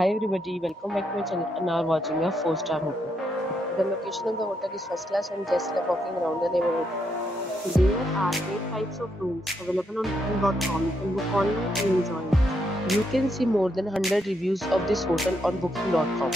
Hi everybody, welcome back to my channel and now watching a 4 star hotel. The location of the hotel is first class and guests love walking around the neighborhood. There are 8 types of rooms available on booking.com. You can book online and enjoy it. You can see more than 100 reviews of this hotel on booking.com.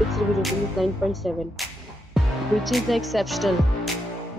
Its review rating is 9.7 which is exceptional.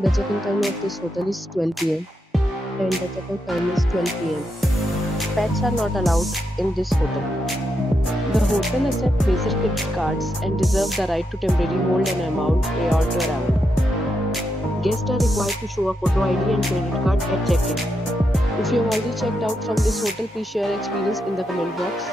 The check-in time of this hotel is 12 pm and the check-out time is 12 pm. Pets are not allowed in this hotel. The hotel accepts major credit cards and reserves the right to temporarily hold an amount prior to arrival. Guests are required to show a photo ID and credit card at check-in. If you have already checked out from this hotel, please share experience in the comment box.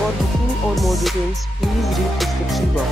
For booking or more details, please read the description box.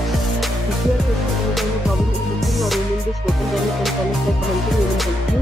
If you are facing any problem in booking or room in this hotel, then you can us by commenting. We will help you.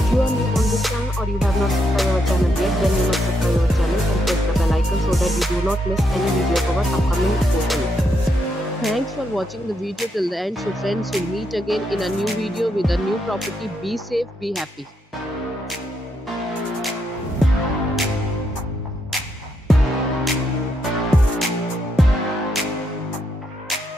If you are new on this channel or you have not subscribed our channel so that you do not miss any video of our upcoming hotel. Thanks for watching the video till the end. So friends, we'll meet again in a new video with a new property. Be safe, be happy.